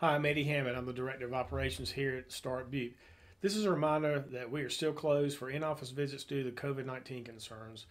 Hi, I'm Eddie Hammond. I'm the Director of Operations here at StartBupe. This is a reminder that we are still closed for in office visits due to COVID 19 concerns.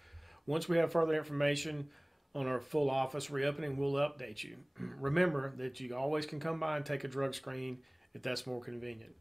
Once we have further information on our full office reopening, we'll update you. Remember that you always can come by and take a drug screen if that's more convenient.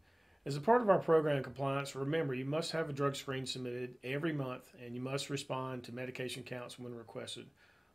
As a part of our program compliance, remember you must have a drug screen submitted every month and you must respond to medication counts when requested.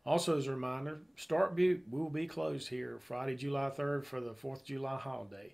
Also, as a reminder, StartBupe will be closed here Friday, July 3rd for the 4th of July holiday.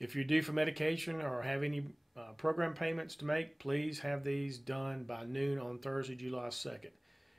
If you're due for medication or have any uh, program payments to make, please have these done by noon on Thursday, July 2nd.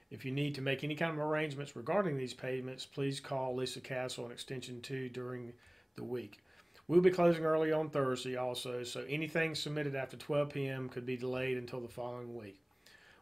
If you need to make any kind of arrangements regarding these payments, please call Lisa Castle on Extension 2 during the week. We'll be closing early on Thursday also, so anything submitted after 12 p.m. could be delayed until the following week.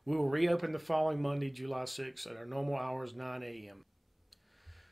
We will reopen the following Monday, July 6th at our normal hours, 9 a.m.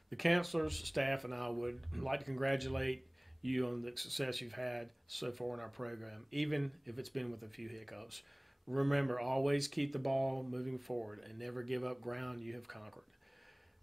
The counselors, staff, and I would like to congratulate you on the success you've had so far in our program, even if it's been with a few hiccups. Remember, always keep the ball moving forward and never give up ground you have conquered.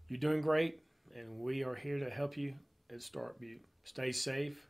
You're doing great, and we are here to help you at StartBupe. Stay safe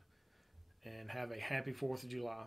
and have a happy 4th of July.